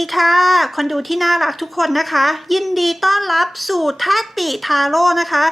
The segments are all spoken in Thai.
ดีค่ะคนดูที่น่ารักทุกคนนะคะ ยินดีต้อนรับสู่ทัตติทาโร่นะคะ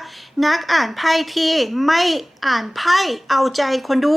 นักอ่านไพ่ที่ไม่อ่านไพ่เอาใจคนดู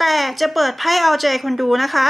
แต่จะเปิดไพ่เอาใจคนดูนะคะ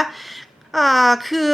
อ่าคือ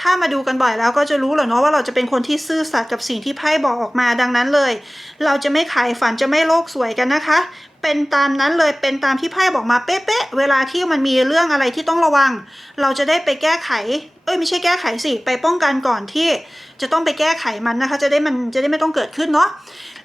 ถ้ามาดูกันบ่อยแล้วก็จะรู้แหละเนาะว่าเราจะเป็นคนที่ซื่อสัตย์กับสิ่งที่ไพ่บอกออกมาดังนั้นเลย เราจะไม่ขายฝันจะไม่โลกสวยกันนะคะ เป็นตามนั้นเลยเป็นตามที่ไพ่บอกมาเป๊ะๆเวลาที่มันมีเรื่องอะไรที่ต้องระวัง เราจะได้ไปแก้ไข เอ้ยไม่ใช่แก้ไขสิไปป้องกันก่อนที่ จะต้องไปแก้ไขมันนะคะ จะได้มันจะได้ไม่ต้องเกิดขึ้นเนาะ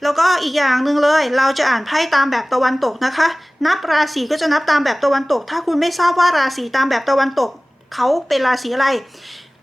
แล้วก็อีกอย่างหนึ่งเลย เราจะอ่านไพ่ตามแบบตะวันตกนะคะ นับราศีก็จะนับตามแบบตะวันตก ถ้าคุณไม่ทราบว่าราศีตามแบบตะวันตกเขาเป็นราศีอะไร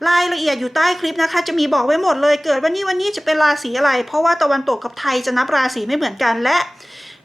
รายละเอียดอยู่ใต้คลิปนะคะ จะมีบอกไว้หมดเลยเกิดวันนี้วันนี้จะเป็นราศีอะไร เพราะว่าตะวันตกกับไทยจะนับราศีไม่เหมือนกันและ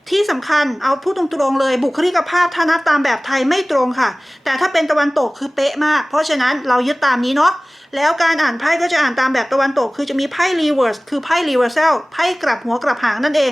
ที่สำคัญเอาพูดตรงๆเลย บุคลิกภาพถ้านับตามแบบไทยไม่ตรงค่ะ แต่ถ้าเป็นตะวันตกคือเป๊ะมาก เพราะฉะนั้นเรายึดตามนี้เนาะแล้วการอ่านไพ่ก็จะอ่านตามแบบตะวันตก คือจะมีไพ่รีเวิร์สคือไพ่รีเวอร์เซลไพ่กลับหัวกลับหางนั่นเอง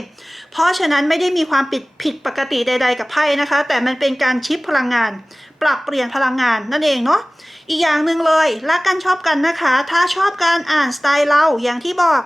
เพราะฉะนั้นไม่ได้มีความผิดผิดปกติใด ๆ กับไพ่นะคะ แต่มันเป็นการชิปพลังงาน ปรับเปลี่ยนพลังงานนั่นเองเนาะอีกอย่างหนึ่งเลยรักกันชอบกันนะคะ ถ้าชอบการอ่านสไตล์เราอย่างที่บอก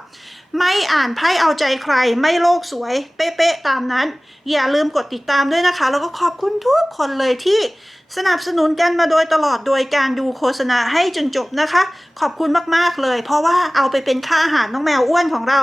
ไม่อ่านไพ่เอาใจใคร ไม่โลกสวย เป๊ะๆตามนั้น อย่าลืมกดติดตามด้วยนะคะ แล้วก็ขอบคุณทุกคนเลยที่สนับสนุนกันมาโดยตลอดโดยการดูโฆษณาให้จนจบนะคะ ขอบคุณมากๆเลย เพราะว่าเอาไปเป็นค่าอาหารน้องแมวอ้วนของเรา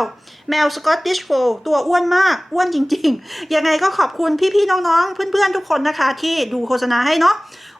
แมวสกอตติชโฟตัวอ้วนมากอ้วนจริงๆ ยังไงก็ขอบคุณพี่ๆน้องๆ เพื่อนๆทุกคนนะคะ ที่ดูโฆษณาให้เนาะ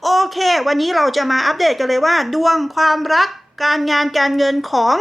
โอเค วันนี้เราจะมาอัปเดตกันเลยว่า ดวงความรักการงานการเงินของ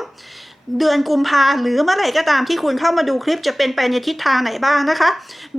เดือนกุมภาหรือเมื่อไหร่ก็ตามที่คุณเข้ามาดูคลิปจะเป็นไปในทิศทางไหนบ้างนะคะ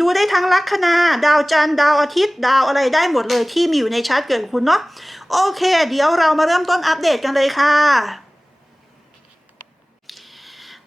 ดูได้ทั้งลัคนา ดาวจันทร์ดาวอาทิตย์ ดาวอะไรได้หมดเลยที่มีอยู่ในชาร์ตเกิดคุณเนาะโอเค เดี๋ยวเรามาเริ่มต้นอัปเดตกันเลยค่ะ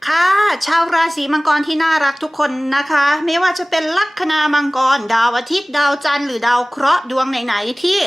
ค่ะชาวราศีมังกรที่น่ารักทุกคนนะคะ ไม่ว่าจะเป็นลัคนามังกร ดาวอาทิตย์ ดาวจันทร์หรือดาวเคราะห์ดวงไหนๆที่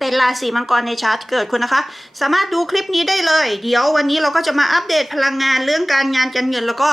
เป็นราศีมังกรในชาร์ตเกิดคุณนะคะ สามารถดูคลิปนี้ได้เลย เดี๋ยววันนี้เราก็จะมาอัปเดตพลังงานเรื่องการงานการเงินแล้วก็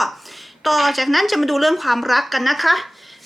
ต่อจากนั้นจะมาดูเรื่องความรักกันนะคะ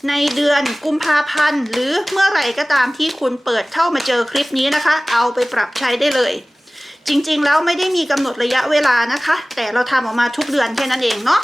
ในเดือนกุมภาพันธ์ หรือเมื่อไหร่ก็ตามที่คุณเปิดเข้ามาเจอคลิปนี้นะคะ เอาไปปรับใช้ได้เลย จริงๆแล้วไม่ได้มีกำหนดระยะเวลานะคะ แต่เราทำออกมาทุกเดือนแค่นั้นเองเนาะ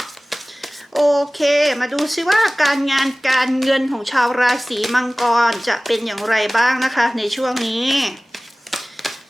โอเค มาดูซิว่าการงานการเงินของชาวราศีมังกรจะเป็นอย่างไรบ้างนะคะในช่วงนี้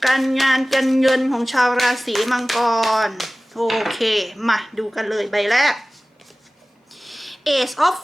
การงานการเงินของชาวราศีมังกร โอเค มาดูกันเลยใบแรก Ace of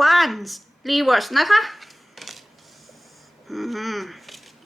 Wands Reverse นะคะ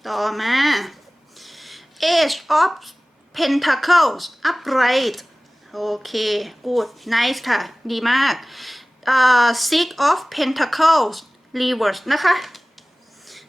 ต่อมา Age of Pentacles Upright โอเค good nice ค่ะ ดีมากอ่า Six of Pentacles Reverse นะคะ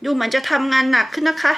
ดูเหมือนจะทำงานหนักขึ้นนะคะ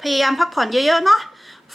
พยายามพักผ่อนเยอะ ๆ เนาะ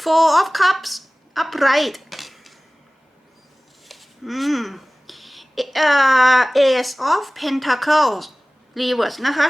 Four of Cups upright อืม Ace of Pentacles reverse นะคะ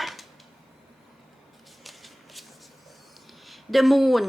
The Moon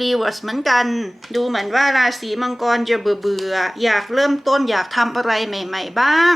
reverse เหมือนกัน ดูเหมือนว่าราศีมังกรจะเบื่อเบื่ออยากเริ่มต้นอยากทำอะไรใหม่ ๆ บ้าง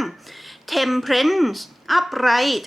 Temperance upright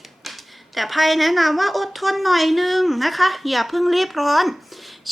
แต่ไพ่แนะนำว่าอดทนหน่อยนึงนะคะ อย่าเพิ่งรีบร้อน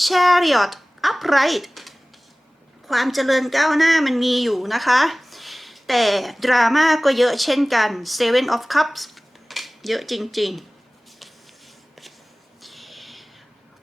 Chariot upright ความเจริญก้าวหน้ามันมีอยู่นะคะ แต่ดราม่าก็เยอะเช่นกัน Seven of Cups เยอะจริงๆ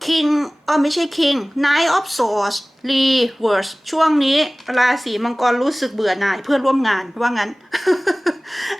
King อ๋อไม่ใช่ King Nine of Swords Reverse ช่วงนี้ราศีมังกรรู้สึกเบื่อหน่ายเพื่อนร่วมงานว่างั้น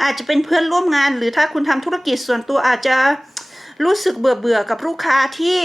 อาจจะเป็นเพื่อนร่วมงาน หรือถ้าคุณทำธุรกิจส่วนตัวอาจจะรู้สึกเบื่อเบื่อกับลูกค้าที่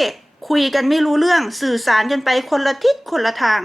คุยกันไม่รู้เรื่องสื่อสารกันไปคนละทิศคนละทาง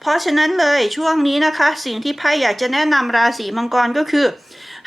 เพราะฉะนั้นเลยช่วงนี้นะคะ สิ่งที่ไพ่อยากจะแนะนำราศีมังกรก็คือ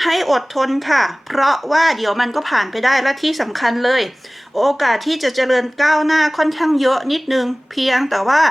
ให้อดทนค่ะ เพราะว่าเดี๋ยวมันก็ผ่านไปได้และที่สำคัญเลย โอกาสที่จะเจริญก้าวหน้าค่อนข้างเยอะนิดนึง เพียงแต่ว่า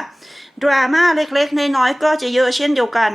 ดราม่าเล็กๆน้อยๆก็จะเยอะเช่นเดียวกัน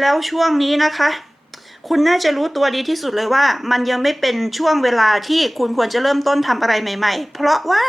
แล้วช่วงนี้นะคะ คุณน่าจะรู้ตัวดีที่สุดเลยว่า มันยังไม่เป็นช่วงเวลาที่คุณควรจะเริ่มต้นทำอะไรใหม่ ๆ เพราะว่า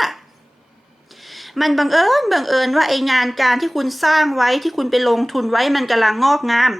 มันบังเอิญบังเอิญว่าไองานการที่คุณสร้างไว้ที่คุณไปลงทุนไว้มันกำลังงอกงาม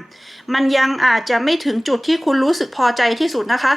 มันยังอาจจะไม่ถึงจุดที่คุณรู้สึกพอใจที่สุดนะคะ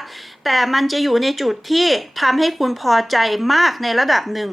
แต่มันจะอยู่ในจุดที่ทำให้คุณพอใจมากในระดับหนึ่ง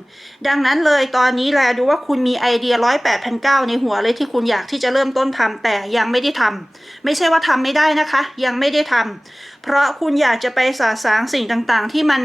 ดังนั้นเลยตอนนี้แลดูว่าคุณมีไอเดียร้อยแปดพันเก้าในหัวเลยที่คุณอยากที่จะเริ่มต้นทำแต่ยังไม่ได้ทำไม่ใช่ว่าทำไม่ได้นะคะ ยังไม่ได้ทำเพราะคุณอยากจะไปสาสางสิ่งต่างๆ ที่มัน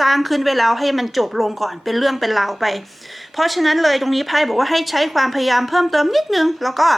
สร้างขึ้นไว้แล้วให้มันจบลงก่อนเป็นเรื่องเป็นราวไป เพราะฉะนั้นเลยตรงนี้ไพ่บอกว่าให้ใช้ความพยายามเพิ่มเติมนิดนึง แล้วก็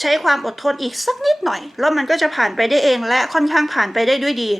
ใช้ความอดทนอีกสักนิดหน่อย แล้วมันก็จะผ่านไปได้เองและค่อนข้างผ่านไปได้ด้วยดี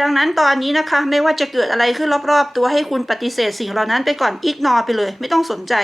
ดังนั้นตอนนี้นะคะ ไม่ว่าจะเกิดอะไรขึ้นรอบๆ ตัวให้คุณปฏิเสธสิ่งเหล่านั้นไปก่อนอีกนอไปเลย ไม่ต้องสนใจ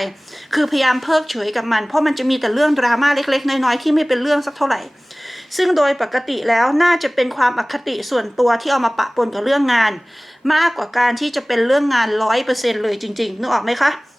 คือพยายามเพิกเฉยกับมัน เพราะมันจะมีแต่เรื่องดราม่าเล็กๆ น้อยๆ ที่ไม่เป็นเรื่องสักเท่าไหร่ซึ่งโดยปกติแล้วน่าจะเป็นความอคติส่วนตัวที่เอามาปะปนกับเรื่องงาน มากกว่าการที่จะเป็นเรื่องงานร้อยเปอร์เซ็นเลยจริงๆนึกออกไหมคะ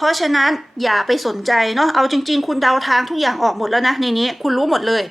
เพราะฉะนั้นอย่าไปสนใจเนาะเอาจริง ๆ คุณเดาทางทุกอย่างออกหมดแล้วนะในนี้คุณรู้หมดเลย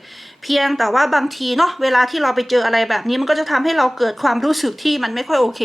เพียงแต่ว่าบางทีเนาะเวลาที่เราไปเจออะไรแบบนี้มันก็จะทำให้เราเกิดความรู้สึกที่มันไม่ค่อยโอเค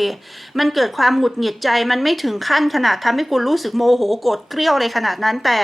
มันเกิดความหงุดหงิดใจมันไม่ถึงขั้นขนาดทำให้คุณรู้สึกโมโหโกรธเกรี้ยวอะไรขนาดนั้นแต่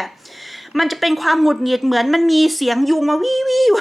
มันจะเป็นความหงุดหงิดเหมือนมันมีเสียงยุงมาวิววิว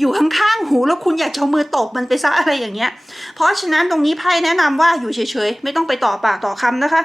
อยู่ข้างๆหูแล้วคุณอยากเอามือตบมันไปซะอะไรอย่างเงี้ย เพราะฉะนั้นตรงนี้ไพ่แนะนำว่าอยู่เฉยๆ ไม่ต้องไปต่อปากต่อคำนะคะ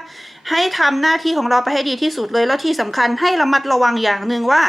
ให้ทำหน้าที่ของเราไปให้ดีที่สุดเลยแล้วที่สำคัญให้ระมัดระวังอย่างหนึ่งว่า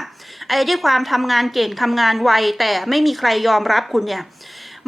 ไอ้ที่ความทำงานเก่งทำงานไวแต่ไม่มีใครยอมรับคุณเนี่ย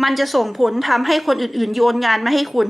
มันจะส่งผลทำให้คนอื่นๆ โยนงานมาให้คุณ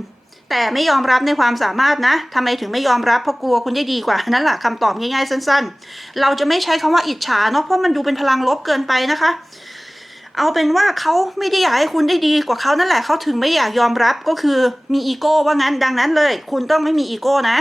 แต่ไม่ยอมรับในความสามารถนะทำไมถึงไม่ยอมรับเพราะกลัวคุณได้ดีกว่านั่นแหละคำตอบง่ายๆสั้น ๆ เราจะไม่ใช้คำว่าอิจฉาเนาะเพราะมันดูเป็นพลังลบเกินไปนะคะ เอาเป็นว่าเขาไม่ได้อยากให้คุณได้ดีกว่าเขานั่นแหละเขาถึงไม่อยากยอมรับก็คือมีอีโก้ว่างั้นดังนั้นเลย คุณต้องไม่มีอีโก้นะ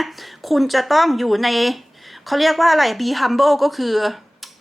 คุณจะต้องอยู่ในเขาเรียกว่าอะไร be humble ก็คือ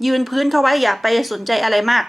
ยืนพื้นเขาไว้อย่าไปสนใจอะไรมาก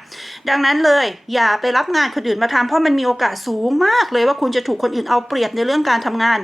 ดังนั้นเลย อย่าไปรับงานคนอื่นมาทำเพราะมันมีโอกาสสูงมากเลยว่าคุณจะถูกคนอื่นเอาเปรียบในเรื่องการทำงาน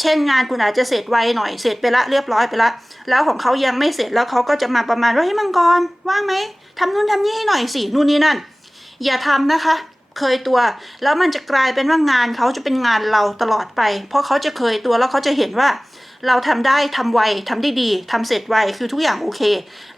เช่นงานคุณอาจจะเสร็จไวหน่อยเสร็จไปละเรียบร้อยไปละ แล้วของเขายังไม่เสร็จแล้วเขาก็จะมาประมาณว่าเฮ้ยมังกรว่างไหมทำนู่นทำนี่ให้หน่อยสินู่นนี่นั่น อย่าทำนะคะ เคยตัว แล้วมันจะกลายเป็นว่างานเขาจะเป็นงานเราตลอดไป เพราะเขาจะเคยตัวแล้วเขาจะเห็นว่า เราทำได้ทำไวทำได้ดีทำเสร็จไวคือทุกอย่างโอเค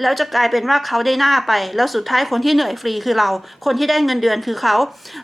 แล้วจะกลายเป็นว่าเขาได้หน้าไป แล้วสุดท้ายคนที่เหนื่อยฟรีคือเรา คนที่ได้เงินเดือนคือเขา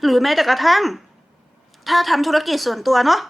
หรือแม้แต่กระทั่งถ้าทำธุรกิจส่วนตัวเนาะ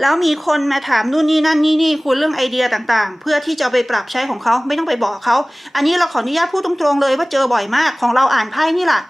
แล้วมีคนมาถามนู่นนี่นั่นนี่นี่คุณเรื่องไอเดียต่างๆ เพื่อที่จะไปปรับใช้ของเขาไม่ต้องไปบอกเขา อันนี้เราขออนุญาตพูดตรงๆเลยว่าเจอบ่อยมากของเราอ่านไพ่นี่แหละ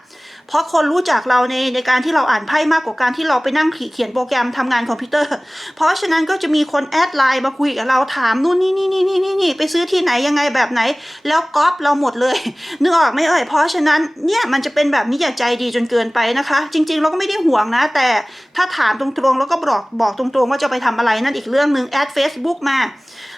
เพราะคนรู้จักเราในในการที่เราอ่านไพ่มากกว่าการที่เราไปนั่งเขียนโปรแกรมทำงานคอมพิวเตอร์ เพราะฉะนั้นก็จะมีคนแอดไลน์มาคุยกับเราถามนู่นนี่นี่นี่นี่นี่นี่ไปซื้อที่ไหนยังไงแบบไหน แล้วก๊อปเราหมดเลยนึกออกไหมเอ่ยเพราะฉะนั้นเนี่ยมันจะเป็นแบบนี้อย่าใจดีจนเกินไปนะคะ จริง ๆ เราก็ไม่ได้ห่วงนะ แต่ถ้าถามตรงๆแล้วก็บอกบอกตรงๆว่าจะไปทำอะไรนั่นอีกเรื่องหนึ่งแอด Facebook มา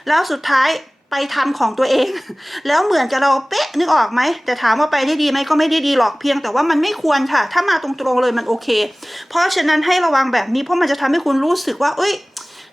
แล้วสุดท้าย ไปทำของตัวเอง แล้วเหมือนกับเราเป๊ะนึกออกไหม แต่ถามว่าไปได้ดีไหมก็ไม่ได้ดีหรอกเพียง แต่ว่ามันไม่ควรค่ะ ถ้ามาตรงๆเลยมันโอเค เพราะฉะนั้นให้ระวังแบบนี้เพราะมันจะทำให้คุณรู้สึกว่า เอ้ย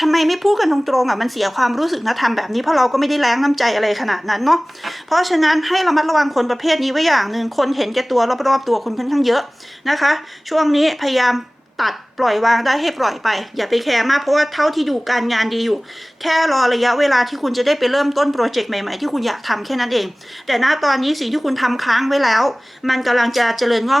ทำไมไม่พูดกันตรงๆอะมันเสียความรู้สึกนะทำแบบนี้เพราะเราก็ไม่ได้แรงน้ำใจอะไรขนาดนั้นเนาะเพราะฉะนั้นให้ระมัดระวังคนประเภทนี้ไว้อย่างหนึ่งคนเห็นแก่ตัวรอบๆตัวคุณค่อนข้างเยอะนะคะ ช่วงนี้พยายาม ตัดปล่อยวางได้ให้ปล่อยไป อย่าไปแคร์มากเพราะว่าเท่าที่ดูการงานดีอยู่ แค่รอระยะเวลาที่คุณจะได้ไปเริ่มต้นโปรเจกต์ใหม่ๆที่คุณอยากทำแค่นั้นเอง แต่ณตอนนี้สิ่งที่คุณทำค้างไว้แล้ว มันกำลังจะเจริญงอ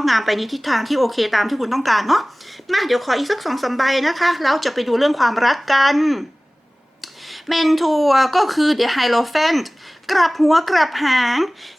กงามไปในทิศทางที่โอเคตามที่คุณต้องการเนาะมาเดี๋ยวขออีกสักสองสามใบนะคะ แล้วจะไปดูเรื่องความรักกันเมนทัวก็คือ The h i e r o p h a n t กลับหัวกลับหาง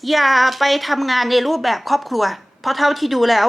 อย่าไปทำงานในรูปแบบครอบครัว เพราะเท่าที่ดูแล้ว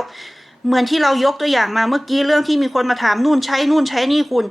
เหมือนที่เรายกตัวอย่างมาเมื่อกี้เรื่องที่มีคนมาถามนู่นใช้นู่นใช้นี่คุณ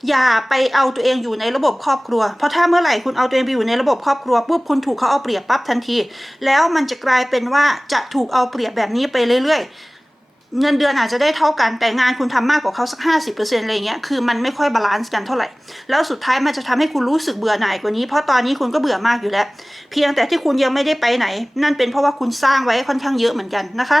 อย่าไปเอาตัวเองอยู่ในระบบครอบครัว เพราะถ้าเมื่อไหร่คุณเอาตัวเองไปอยู่ในระบบครอบครัวปุ๊บคุณถูกเขาเอาเปรียบปั๊บทันที แล้วมันจะกลายเป็นว่าจะถูกเอาเปรียบแบบนี้ไปเรื่อยๆ เงินเดือนอาจจะได้เท่ากันแต่งานคุณทำมากกว่าเขาสักห้าสิบเปอร์เซ็นต์อะไรเงี้ยคือมันไม่ค่อยบาลานซ์กันเท่าไหร่ แล้วสุดท้ายมันจะทำให้คุณรู้สึกเบื่อหน่ายกว่านี้ เพราะตอนนี้คุณก็เบื่อมากอยู่แล้ว เพียงแต่ที่คุณยังไม่ได้ไปไหน นั่นเป็นเพราะว่าคุณสร้างไว้ค่อนข้างเยอะเหมือนกันนะคะ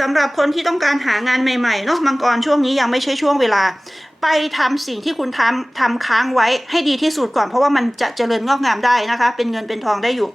สำหรับคนที่ต้องการหางานใหม่ๆเนาะมังกรช่วงนี้ยังไม่ใช่ช่วงเวลา ไปทำสิ่งที่คุณทำทำค้างไว้ให้ดีที่สุดก่อน เพราะว่ามันจะเจริญงอกงามได้นะคะ เป็นเงินเป็นทองได้อยู่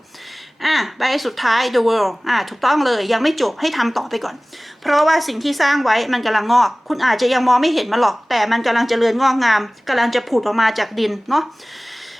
อะใบสุดท้าย the world อะถูกต้องเลยยังไม่จบให้ทำต่อไปก่อน เพราะว่าสิ่งที่สร้างไว้มันกำลังงอก คุณอาจจะยังมองไม่เห็นมันหรอก แต่มันกำลังเจริญงอกงามกำลังจะผุดออกมาจากดินเนาะ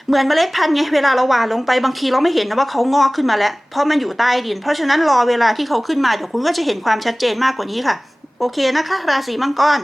เหมือนเมล็ดพันธุ์ไงเวลาเราหว่านลงไปบางทีเราไม่เห็นนะว่าเขางอกขึ้นมาแล้ว เพราะมันอยู่ใต้ดิน เพราะฉะนั้นรอเวลาที่เขาขึ้นมาเดี๋ยวคุณก็จะเห็นความชัดเจนมากกว่านี้ค่ะ โอเคนะคะ ราศีมังกร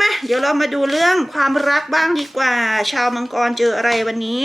มาเดี๋ยวเรามาดูเรื่องความรักบ้างดีกว่า ชาวมังกรเจออะไรวันนี้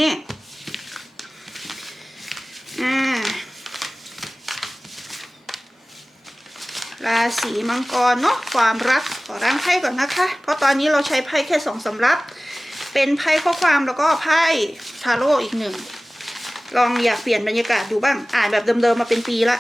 อ่าราศีมังกรเนาะความรักขอร่างไพ่ก่อนนะคะ เพราะตอนนี้เราใช้ไพ่แค่สองสำรับ เป็นไพ่ข้อความแล้วก็ไพ่ทาโร่อีกหนึ่ง ลองอยากเปลี่ยนบรรยากาศดูบ้าง อ่านแบบเดิมๆมาเป็นปีละ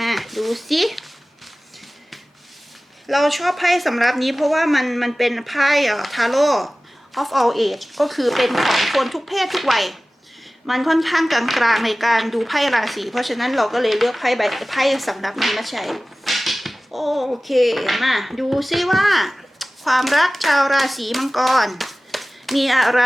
มาดูสิเราชอบไพ่สำรับนี้เพราะว่ามันมันเป็นไพ่ทาโร่ of all age ก็คือเป็นของคนทุกเพศทุกวัย มันค่อนข้างกลางๆในการดูไพ่ราศีเพราะฉะนั้นเราก็เลยเลือกไพ่ใบไพ่สำรับนี้มาใช้ โอเค มาดูซิว่า ความรักชาวราศีมังกร มีอะไร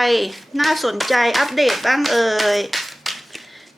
น่าสนใจอัปเดตบ้างเอ่ย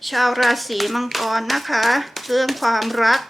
ชาวราศีมังกรนะคะ เรื่องความรัก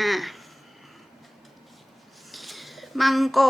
อะมังก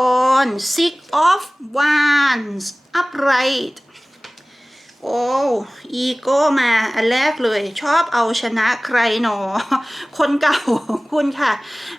ร six of wands upright โอ้อีโก้มาอันแรกเลย ชอบเอาชนะใครหนอ คนเก่าของคุณค่ะ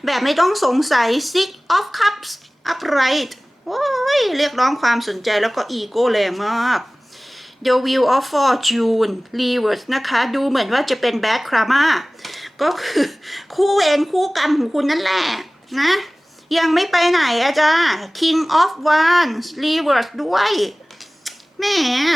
แบบไม่ต้องสงสัย six of cups upright โอ้ยเรียกร้องความสนใจแล้วก็อีโก้แรงมาก The Wheel of Fortune Reverse นะคะ ดูเหมือนว่าจะเป็น Bad Karma ก็คือคู่เวรคู่กรรมของคุณนั่นแหละนะ ยังไม่ไปไหนอาจารย์ King of Wands Reverse ด้วย แหม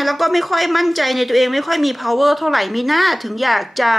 แล้วก็ไม่ค่อยมั่นใจในตัวเองไม่ค่อยมี power เท่าไหร่มีหน้าถึงอยากจะ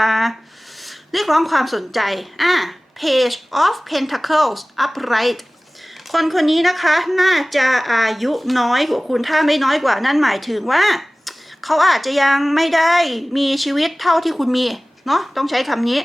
เรียกร้องความสนใจ อะ Page of Pentacles upright คนคนนี้นะคะน่าจะอายุน้อยกว่าคุณถ้าไม่น้อยกว่านั่นหมายถึงว่า เขาอาจจะยังไม่ได้มีชีวิตเท่าที่คุณมี เนาะต้องใช้คำนี้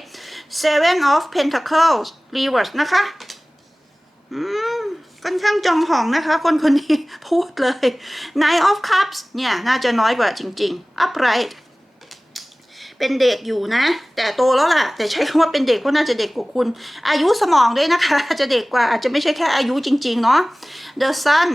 Seven of Pentacles Reverse นะคะ อืม ค่อนข้างจองหองนะคะ คนคนนี้พูดเลย Nine of Cups เนี่ย น่าจะน้อยกว่าจริง ๆ Upright เป็นเด็กอยู่นะ แต่โตแล้วล่ะ แต่ใช้คำว่าเป็นเด็กเพราะน่าจะเด็กกว่าคุณ อายุสมองด้วยนะคะ จะเด็กกว่าอาจจะไม่ใช่แค่อายุจริง ๆ เนาะ The Sun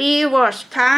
Reverse ค่ะ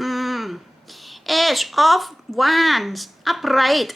อืม Age of Wands upright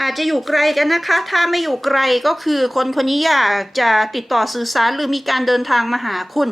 อาจจะอยู่ไกลกันนะคะ ถ้าไม่อยู่ไกลก็คือคนคนนี้อยากจะติดต่อสื่อสารหรือมีการเดินทางมาหาคุณ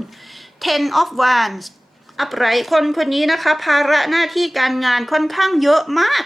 Ten of Wands อับไรคนคนนี้นะคะ ภาระหน้าที่การงานค่อนข้างเยอะมาก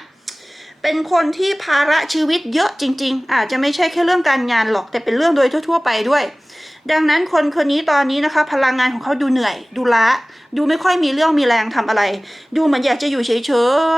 เป็นคนที่ภาระชีวิตเยอะจริง ๆ อาจจะไม่ใช่แค่เรื่องการงานหรอกแต่เป็นเรื่องโดยทั่ว ๆ ไปด้วย ดังนั้นคนคนนี้ตอนนี้นะคะ พลังงานของเขาดูเหนื่อย ดูล้าดูไม่ค่อยมีเรื่องมีแรงทำอะไร ดูเหมือนอยากจะอยู่เฉ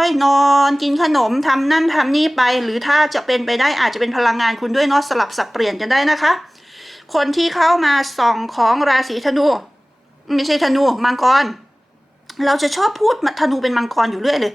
ยๆนอนกินขนมทำนั่นทำนี่ไป หรือถ้าจะเป็นไปได้อาจจะเป็นพลังงานคุณด้วยเนาะสลับสับเปลี่ยนกันได้นะคะ คนที่เข้ามาส่องของราศีธนู ไม่ใช่ธนูมังกร เราจะชอบพูดธนูเป็นมังกรอยู่เรื่อยเลย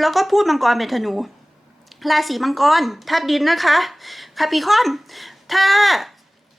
แล้วก็พูดมังกรเป็นธนูราศีมังกรธาตุดินนะคะคาปิคอน ถ้า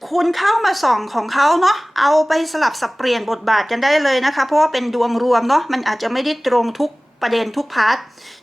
คุณเข้ามาส่องของเขาเนาะเอาไปสลับสับเปลี่ยนบทบาทกันได้เลยนะคะ เพราะว่าเป็นดวงรวมเนาะมันอาจจะไม่ได้ตรงทุกประเด็นทุกพาร์ท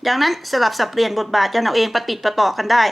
ดังนั้นสลับสับเปลี่ยนบทบาทกันเอาเองประติดประต่อกันได้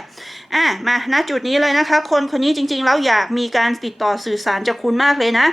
อะมาณจุดนี้เลยนะคะ คนคนนี้จริงๆแล้วอยากมีการติดต่อสื่อสารจากคุณมากเลยนะ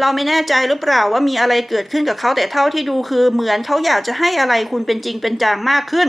เราไม่แน่ใจหรือเปล่าว่ามีอะไรเกิดขึ้นกับเขาแต่เท่าที่ดูคือเหมือนเขาอยากจะให้อะไรคุณเป็นจริงเป็นจังมากขึ้น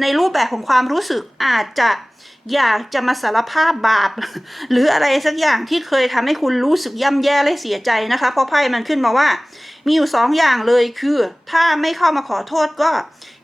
ในรูปแบบของความรู้สึกอาจจะ อยากจะมาสารภาพบาป หรืออะไรสักอย่างที่เคยทำให้คุณรู้สึกย่ำแย่และเสียใจนะคะ เพราะไพ่มันขึ้นมาว่า มีอยู่สองอย่างเลยคือ ถ้าไม่เข้ามาขอโทษก็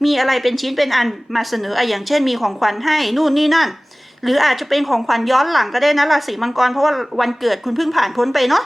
มีอะไรเป็นชิ้นเป็นอันมาเสนอออย่างเช่นมีของขวัญให้นู่นนี่นั่น หรืออาจจะเป็นของขวัญย้อนหลังก็ได้นะราศีมังกรเพราะว่าวันเกิดคุณเพิ่งผ่านพ้นไปเนาะ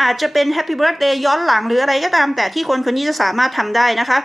อาจจะเป็นแฮปปี้เบิร์ a เดย์ย้อนหลังหรืออะไรก็ตามแต่ที่คนคนนี้จะสามารถทำได้นะคะ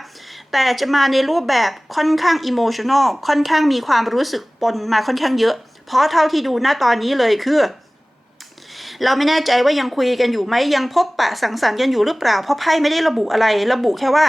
แต่จะมาในรูปแบบค่อนข้างอิโมชันอลค่อนข้างมีความรู้สึกปนมาค่อนข้างเยอะ เพราะเท่าที่ดูหน้าตอนนี้เลยคือเราไม่แน่ใจว่ายังคุยกันอยู่ไหมยังพบปะสังสรรค์กันอยู่หรือเปล่า เพราะไพ่ไม่ได้ระบุอะไรระบุแค่ว่า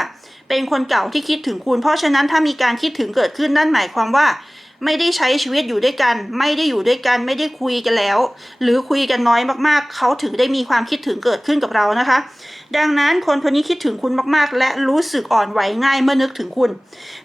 เป็นคนเก่าที่คิดถึงคุณ เพราะฉะนั้นถ้ามีการคิดถึงเกิดขึ้นนั่นหมายความว่า ไม่ได้ใช้ชีวิตอยู่ด้วยกัน ไม่ได้อยู่ด้วยกันไม่ได้คุยกันแล้ว หรือคุยกันน้อยมากๆ เขาถึงได้มีความคิดถึงเกิดขึ้นกับเรานะคะ ดังนั้นคนคนนี้คิดถึงคุณมากๆ และรู้สึกอ่อนไหวง่ายเมื่อนึกถึงคุณ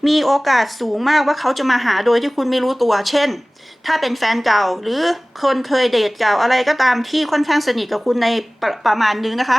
มีโอกาสสูงมากว่าเขาจะมาหาโดยที่คุณไม่รู้ตัว เช่น ถ้าเป็นแฟนเก่าหรือคนเคยเดทเก่าอะไรก็ตามที่ค่อนข้างสนิทกับคุณในประประมาณนึงนะคะ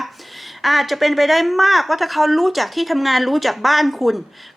อาจจะเป็นไปได้มากว่าถ้าเขารู้จากที่ทำงานรู้จากบ้านคุณ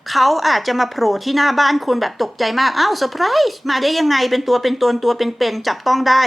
เขาอาจจะมาโผล่ที่หน้าบ้านคุณแบบตกใจมากอ้าวเซอร์ไพรส์มาได้ยังไงเป็นตัวเป็นตนตัวเป็นๆจับต้องได้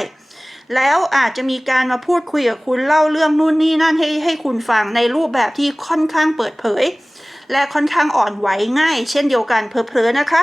แล้วอาจจะมีการมาพูดคุยกับคุณเล่าเรื่องนู่นนี่นั่นให้ให้คุณฟังในรูปแบบที่ค่อนข้างเปิดเผย และค่อนข้างอ่อนไหวง่าย เช่นเดียวกันเพลอๆนะคะ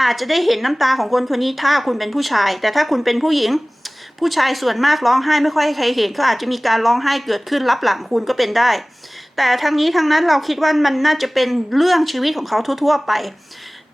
อาจจะได้เห็นน้ำตาของคนคนนี้ถ้าคุณเป็นผู้ชาย แต่ถ้าคุณเป็นผู้หญิง ผู้ชายส่วนมากร้องไห้ไม่ค่อยให้ใครเห็นเขาอาจจะมีการร้องไห้เกิดขึ้นรับหลังคุณก็เป็นได้ แต่ทั้งนี้ทั้งนั้นเราคิดว่ามันน่าจะเป็นเรื่องชีวิตของเขาทั่ว ๆ ไป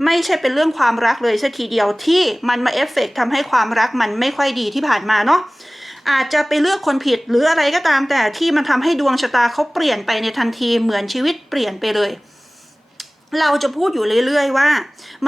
ไม่ใช่เป็นเรื่องความรักเลยสักทีเดียวที่มันมาเอฟเฟกต์ทำให้ความรักมันไม่ค่อยดีที่ผ่านมาเนาะอาจจะไปเลือกคนผิดหรืออะไรก็ตามแต่ที่มันทำให้ดวงชะตาเขาเปลี่ยนไปในทันทีเหมือนชีวิตเปลี่ยนไปเลย เราจะพูดอยู่เรื่อยๆว่า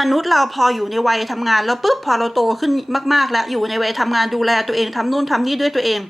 มนุษย์เราพออยู่ในวัยทำงานแล้วปุ๊บพอเราโตขึ้นมากๆ แล้วอยู่ในวัยทำงานดูแลตัวเองทำนู่นทำนี่ด้วยตัวเอง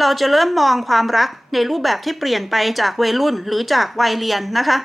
เราจะเริ่มมองความรักในรูปแบบที่เปลี่ยนไปจากวัยรุ่นหรือจากวัยเรียนนะคะ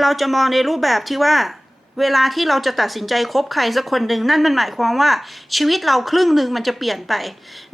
เราจะมองในรูปแบบที่ว่า เวลาที่เราจะตัดสินใจคบใครสักคนหนึ่งนั่นมันหมายความว่าชีวิตเราครึ่งหนึ่งมันจะเปลี่ยนไป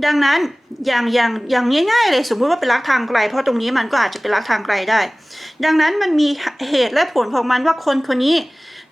ดังนั้นอย่างอย่างอย่างง่ายๆเลยสมมุติว่าเป็นรักทางไกล เพราะตรงนี้มันก็อาจจะเป็นรักทางไกลได้ ดังนั้นมันมีเหตุและผลของมันว่าคนคนนี้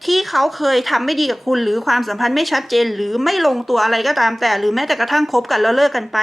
ที่เขาเคยทำไม่ดีกับคุณหรือความสัมพันธ์ไม่ชัดเจน หรือไม่ลงตัวอะไรก็ตามแต่ หรือแม้แต่กระทั่งคบกันแล้วเลิกกันไป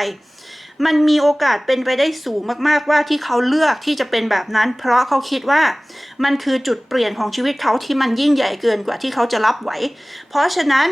มันมีโอกาสเป็นไปได้สูงมากๆว่าที่เขาเลือกที่จะเป็นแบบนั้น เพราะเขาคิดว่ามันคือจุดเปลี่ยนของชีวิตเขาที่มันยิ่งใหญ่เกินกว่าที่เขาจะรับไหว เพราะฉะนั้น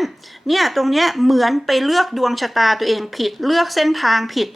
เนี่ยตรงเนี้ยเหมือนไปเลือกดวงชะตาตัวเองผิด เลือกเส้นทางผิด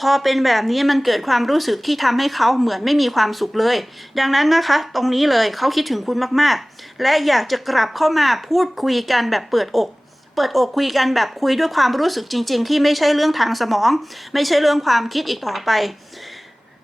พอเป็นแบบนี้มันเกิดความรู้สึกที่ทำให้เขาเหมือนไม่มีความสุขเลย ดังนั้นนะคะ ตรงนี้เลยเขาคิดถึงคุณมากๆ และอยากจะกลับเข้ามาพูดคุยกันแบบเปิดอก เปิดอกคุยกันแบบคุยด้วยความรู้สึกจริง ๆ ที่ไม่ใช่เรื่องทางสมอง ไม่ใช่เรื่องความคิดอีกต่อไป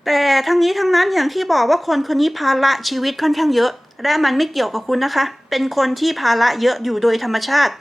แต่ทั้งนี้ทั้งนั้นอย่างที่บอกว่าคนคนนี้ภาระชีวิตค่อนข้างเยอะ และมันไม่เกี่ยวกับคุณนะคะ เป็นคนที่ภาระเยอะอยู่โดยธรรมชาติ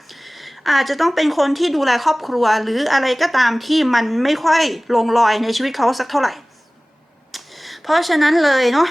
อาจจะต้องเป็นคนที่ดูแลครอบครัว หรืออะไรก็ตามที่มันไม่ค่อยลงรอยในชีวิตเขาสักเท่าไหร่ เพราะฉะนั้นเลยเนาะ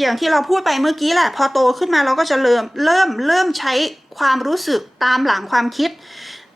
อย่างที่เราพูดไปเมื่อกี้แหละ พอโตขึ้นมาเราก็จะเริ่มเริ่มเริ่มใช้ความรู้สึกตามหลังความคิด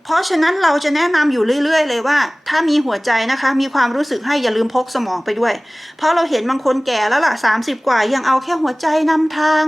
เพราะฉะนั้นเราจะแนะนำอยู่เรื่อย ๆ เลยว่า ถ้ามีหัวใจนะคะ มีความรู้สึกให้อย่าลืมพกสมองไปด้วย เพราะเราเห็นบางคนแก่แล้วล่ะ 30 กว่ายังเอาแค่หัวใจนำทาง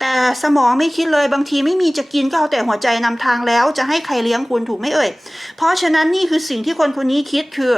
แต่สมองไม่คิดเลยบางทีไม่มีจะกินก็เอาแต่หัวใจนำทางแล้ว จะให้ใครเลี้ยงคุณถูกไหมเอ่ย เพราะฉะนั้นนี่คือสิ่งที่คนคนนี้คิดคือ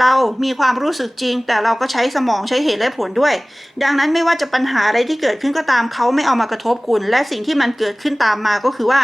เรามีความรู้สึกจริง แต่เราก็ใช้สมองใช้เหตุและผลด้วย ดังนั้นไม่ว่าจะปัญหาอะไรที่เกิดขึ้นก็ตามเขาไม่เอามากระทบคุณ และสิ่งที่มันเกิดขึ้นตามมาก็คือว่า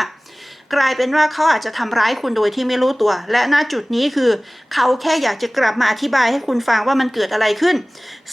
กลายเป็นว่าเขาอาจจะทำร้ายคุณโดยที่ไม่รู้ตัว และณจุดนี้คือ เขาแค่อยากจะกลับมาอธิบายให้คุณฟังว่ามันเกิดอะไรขึ้น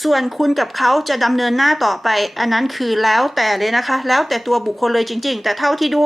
ส่วนคุณกับเขาจะดำเนินหน้าต่อไป อันนั้นคือแล้วแต่เลยนะคะ แล้วแต่ตัวบุคคลเลยจริง ๆ แต่เท่าที่ดู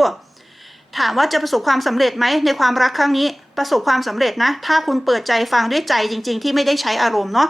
ถามว่าจะประสบความสำเร็จไหมในความรักครั้งนี้ ประสบความสำเร็จนะ ถ้าคุณเปิดใจฟังด้วยใจจริง ๆ ที่ไม่ได้ใช้อารมณ์เนาะ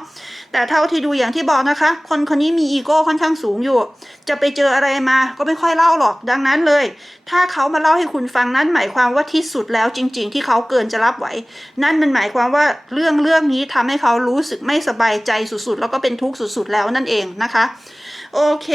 แต่เท่าที่ดูอย่างที่บอกนะคะ คนคนนี้มีอีโก้ค่อนข้างสูงอยู่ จะไปเจออะไรมาก็ไม่ค่อยเล่าหรอกดังนั้นเลย ถ้าเขามาเล่าให้คุณฟังนั้นหมายความว่าที่สุดแล้วจริง ๆ ที่เขาเกินจะรับไหว นั่นมันหมายความว่าเรื่องเรื่องนี้ทำให้เขารู้สึกไม่สบายใจสุดๆ แล้วก็เป็นทุกข์สุดๆแล้วนั่นเองนะคะ โอเค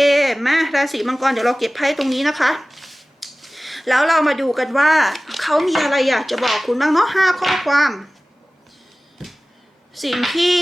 มาราศีมังกรเดี๋ยวเราเก็บไพ่ตรงนี้นะคะ แล้วเรามาดูกันว่าเขามีอะไรอยากจะบอกคุณบ้างเนาะห้าข้อความ สิ่งที่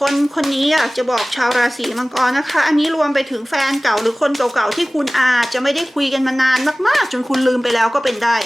คนคนนี้อยากจะบอกชาวราศีมังกรนะคะ อันนี้รวมไปถึงแฟนเก่าหรือคนเก่าๆที่คุณอาจจะไม่ได้คุยกันมานานมากๆ จนคุณลืมไปแล้วก็เป็นได้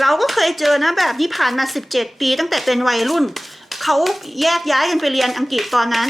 เราก็เคยเจอนะแบบที่ผ่านมา 17 ปี ตั้งแต่เป็นวัยรุ่นเขาแยกย้ายกันไปเรียนอังกฤษตอนนั้น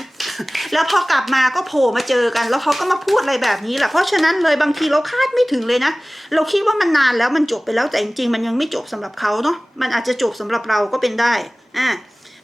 แล้วพอกลับมาก็โผล่มาเจอกัน แล้วเขาก็มาพูดอะไรแบบนี้แหละเพราะฉะนั้นเลยบางทีเราคาดไม่ถึงเลยนะ เราคิดว่ามันนานแล้วมันจบไปแล้วแต่จริงๆมันยังไม่จบสำหรับเขาเนาะมันอาจจะจบสำหรับเราก็เป็นได้อะ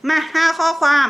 มาห้าข้อความ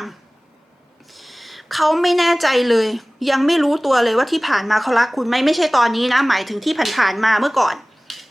เขาไม่แน่ใจเลย ยังไม่รู้ตัวเลยว่าที่ผ่านมาเขารักคุณไหมไม่ใช่ตอนนี้นะ หมายถึงที่ผ่านๆมาเมื่อก่อน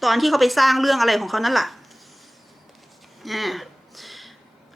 ตอนที่เขาไปสร้างเรื่องอะไรของเขานั่นแหละอ่า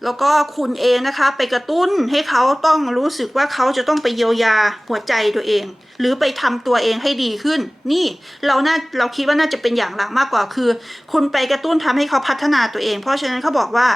แล้วก็คุณเองนะคะ ไปกระตุ้นให้เขาต้องรู้สึกว่าเขาจะต้องไปเยียวยาหัวใจตัวเอง หรือไปทำตัวเองให้ดีขึ้น นี่เราน่าเราคิดว่าน่าจะเป็นอย่างหลักมากกว่าคือ คุณไปกระตุ้นทำให้เขาพัฒนาตัวเอง เพราะฉะนั้นเขาบอกว่า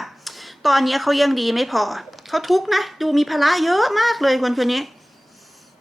ตอนนี้เขายังดีไม่พอเขาทุกข์นะ ดูมีภาระเยอะมากเลยคนคนนี้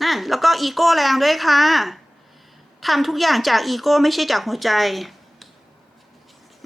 นั่นแล้วก็อีโก้แรงด้วยค่ะทำทุกอย่างจากอีโก้ไม่ใช่จากหัวใจ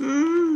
อืม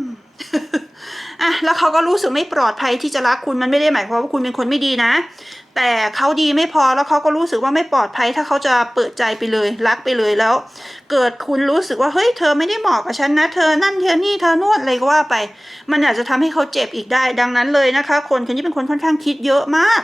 อะแล้วเขาก็รู้สึกไม่ปลอดภัยที่จะรักคุณมันไม่ได้หมายความว่าคุณเป็นคนไม่ดีนะ แต่เขาดีไม่พอแล้วเขาก็รู้สึกว่าไม่ปลอดภัย ถ้าเขาจะเปิดใจไปเลยรักไปเลยแล้ว เกิดคุณรู้สึกว่าเฮ้ยเธอไม่ได้เหมาะกับฉันนะเธอนั่นเธอนี่เธอนวดอะไรก็ว่าไป มันอาจจะทำให้เขาเจ็บอีกได้ ดังนั้นเลยนะคะ คนคนนี้เป็นคนค่อนข้างคิดเยอะมาก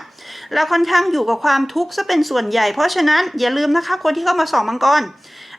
แล้วค่อนข้างอยู่กับความทุกข์ซะเป็นส่วนใหญ่ เพราะฉะนั้นอย่าลืมนะคะ คนที่เข้ามาส่องมังกร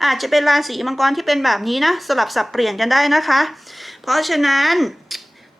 อาจจะเป็นราศีมังกรที่เป็นแบบนี้นะ สลับสับเปลี่ยนกันได้นะคะ เพราะฉะนั้น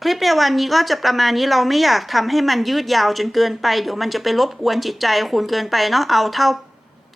คลิปในวันนี้ก็จะประมาณนี้เราไม่อยากทำให้มันยืดยาวจนเกินไป เดี๋ยวมันจะไปรบกวนจิตใจคุณเกินไปเนาะเอาเท่า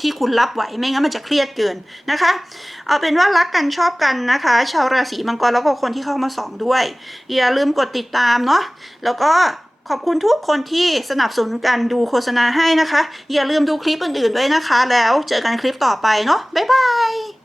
ที่คุณรับไหวไม่งั้นมันจะเครียดเกินนะคะ เอาเป็นว่ารักกันชอบกันนะคะ ชาวราศีมังกรแล้วก็คนที่เข้ามาส่องด้วย อย่าลืมกดติดตามเนาะแล้วก็ขอบคุณทุกคนที่สนับสนุนกันดูโฆษณาให้นะคะ อย่าลืมดูคลิปอื่นๆด้วยนะคะ แล้วเจอกันคลิปต่อไปเนาะบ๊ายบาย